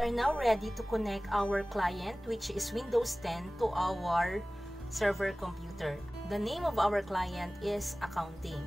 we are now ready to connect our client, which is Windows 10, to our server computer. The name of our client is Accounting.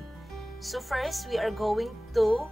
So first, we are going to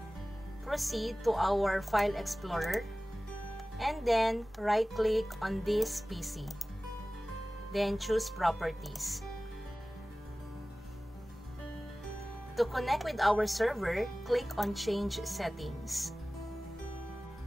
proceed to our File Explorer and then right-click on this PC. Then choose Properties. To connect with our server, click on Change Settings.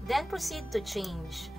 Then proceed to change.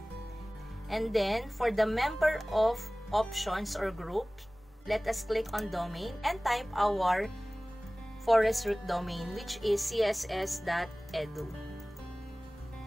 And then for the member of options or group, let us click on domain and type our forest root domain which is css.edu.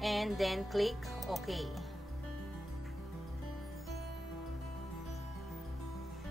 And then click OK.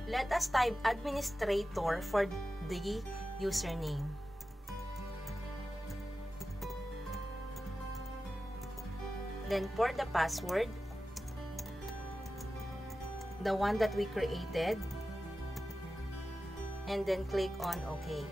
Let us type administrator for the username. Then for the password, the one that we created, and then click on OK.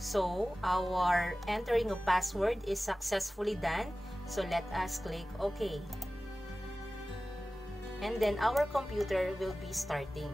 So, our entering of password is successfully done. So, let us click OK. And then our computer will be starting.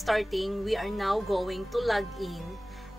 After restarting, we are now going to log in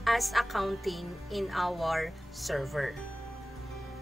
as accounting in our server.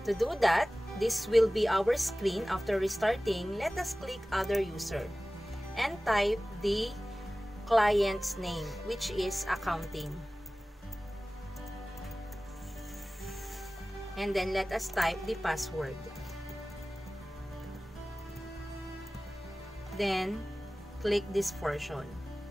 To do that, this will be our screen after restarting. Let us click other user and type the client's name which is accounting. And then let us type the password. Then click this portion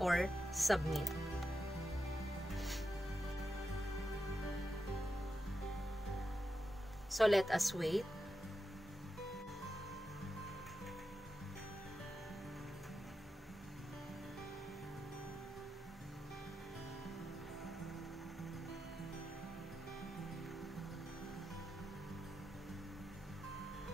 or submit. So let us wait.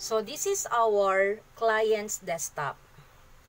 So this is our client's desktop.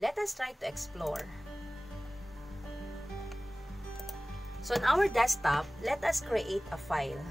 Let us try to explore. So on our desktop, let us create a file.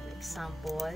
For example,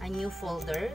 a new folder.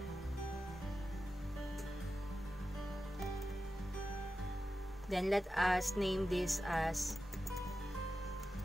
Then let us name this as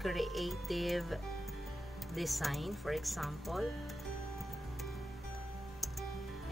creative design for example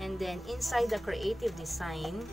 and then inside the creative design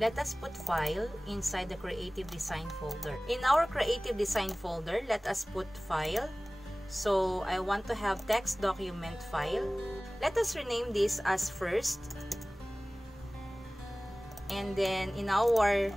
let us put file inside the creative design folder. In our creative design folder let us put file. So I want to have text document file. Let us rename this as first. And then in our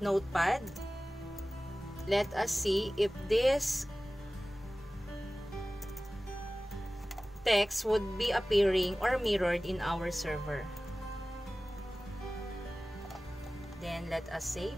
notepad let us see if this text would be appearing or mirrored in our server. Then let us save.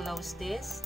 Close this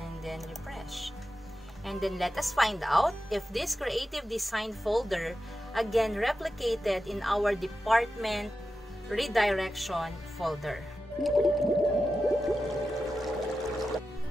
and then refresh. And then let us find out if this creative design folder again replicated in our department redirection folder.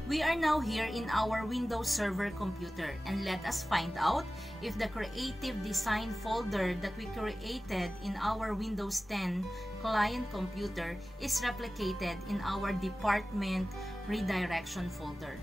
We are now here in our Windows Server computer and let us find out if the creative design folder that we created in our Windows 10 client computer is replicated in our department redirection folder.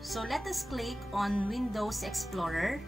So let us click on Windows Explorer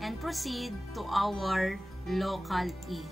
and proceed to our local E.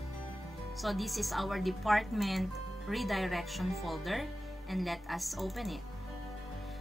So this is our department redirection folder and let us open it.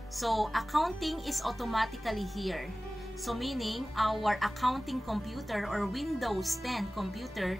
So, accounting is automatically here. So, meaning our accounting computer or Windows 10 computer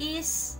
is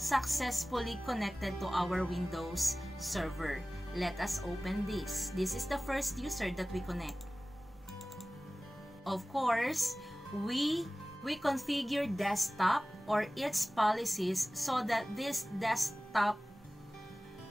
successfully connected to our Windows server. Let us open this. This is the first user that we connect. Of course, we we configure desktop or its policies so that this desktop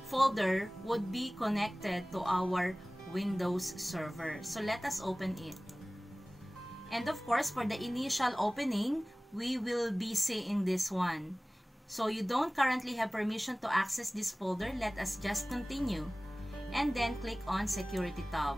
folder would be connected to our Windows Server. So let us open it. And of course, for the initial opening, we will be seeing this one. So you don't currently have permission to access this folder, let us just continue. And then click on Security tab.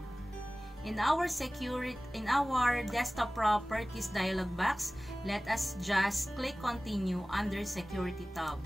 In our security in our desktop properties dialog box, let us just click continue under security tab.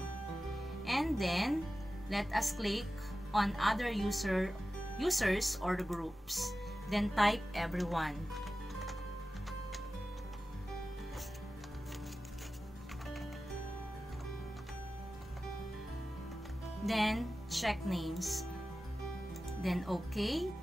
And then let us click on other user users or the groups. Then type everyone. Then check names. Then okay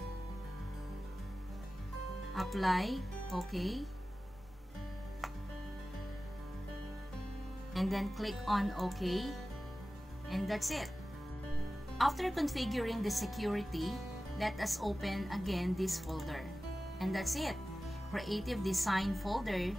apply okay and then click on ok and that's it after configuring the security let us open again this folder. And that's it. Creative design folder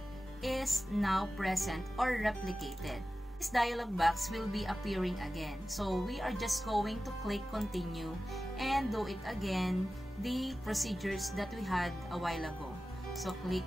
is now present or replicated. This dialog box will be appearing again. So we are just going to click continue and do it again the procedures that we had a while ago. So click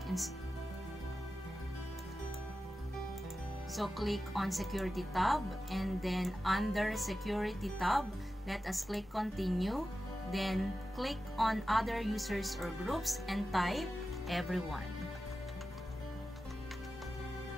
So click on security tab and then under security tab, let us click continue. Then click on other users or groups and type everyone.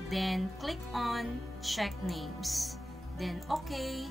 Then click on check names. Then okay.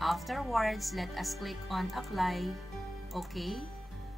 Afterwards, let us click on apply okay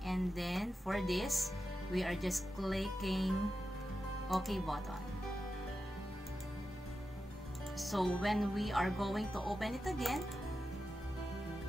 and then for this we are just clicking okay button so when we are going to open it again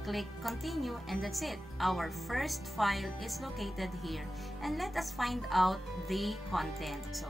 click continue and that's it. Our first file is located here. And let us find out the content. So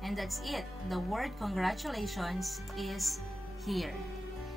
and that's it. The word congratulations is here.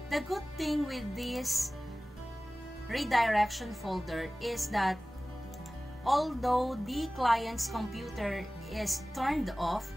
The good thing with this redirection folder is that although the client's computer is turned off,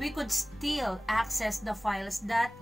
we could still access the files that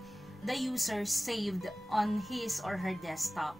the user saved on his or her desktop.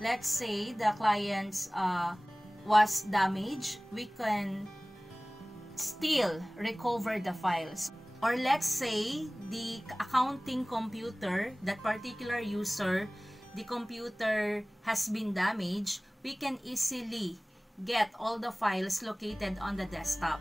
Let's say the client's uh, was damaged, we can still recover the files. Or let's say the accounting computer, that particular user the computer has been damaged, we can easily get all the files located on the desktop.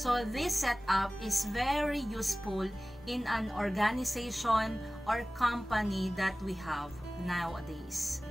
So this setup is very useful in an organization or company that we have nowadays.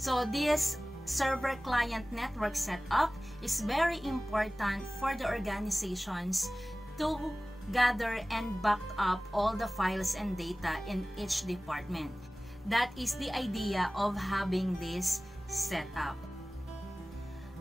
So this server client network setup is very important for the organizations to gather and back up all the files and data in each department. That is the idea of having this setup.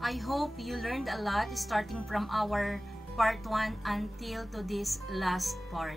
I hope you learned a lot starting from our part 1 until to this last part.